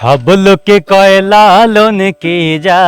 সব লোকে কয় লালন কে যা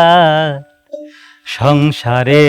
সংসারে?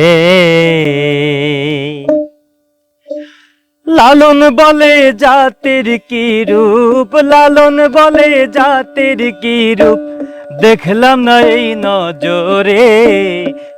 লালন বলে জাতির কি রূপ? লালন বলে জাতির কি রূপ? দেখলাম না এই নজরে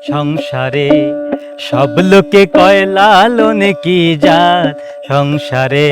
সংসারে। সব লোকে কয় লালন কি জাত সংসারে?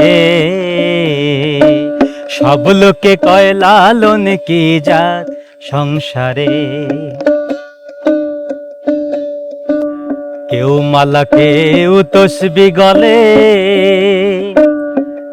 সব লোকে কয়, লালন কি জাত সংসারে? কেউ মালা, কেউ তসবি গলে,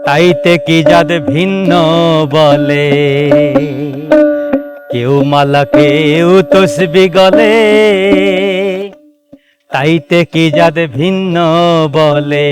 তাইতে কি যাদ ভিন্ন বলে? কেউ মালা, কেউ তসবি গলে, তাইতে কি যাদ ভিন্ন বলে?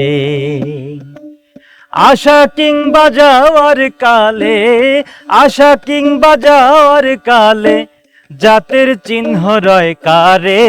আশা কিংবা যাওয়ার কালে, আশা কিংবা যাওয়ার কালে, জাতের চিহ্ন রয় কারে,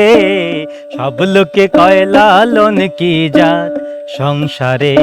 সব লোকে কয় লালন কি জাত সংসারে?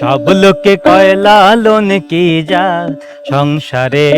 সব লোকে কয় লালন কি জাত সংসারে?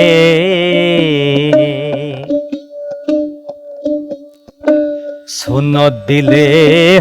সুনত দিলে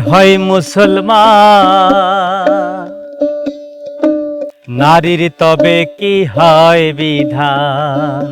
হয় মুসলমান। নারীর তবে কি হয় বিধান?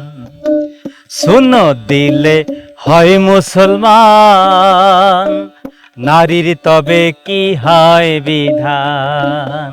শুন দিলে হয় মুসলমান, নারীর তবে কি হয় বিধান?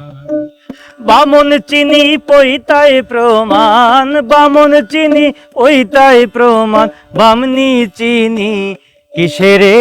বামন চিনি পৈতায় প্রমাণ, বামন চিনি পৈতায় প্রমাণ, বামনি চিনি কিসেরে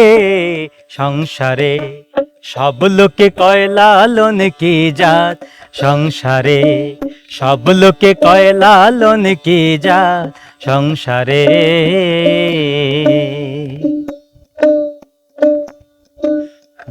সংসারে? সব লোকে কয় লালন কি জাত? সংসারে সব লোকে কয় লালন কি জাত? সংসারে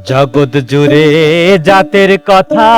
জগৎ জুড়ে জাতের কথা।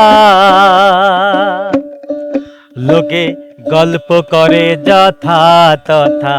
লোকে গল্প করে যথা তথা।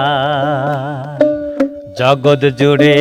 জগৎ জুড়ে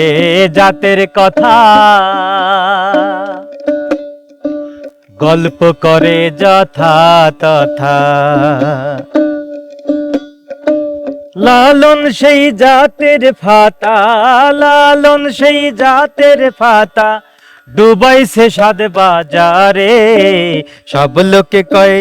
জাতের কথা। গল্প করে যথা তথা। লালন সেই জাতের ফাতা, লালন সেই জাতের ফাতা, ডুবাইছে সাদ বাজারে, সব লোকে কয়,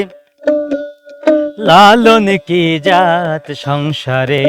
লালন কি জাত সংসারে?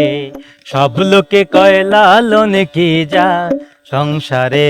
সব লোকে কয়, লালন কি জাত সংসারে?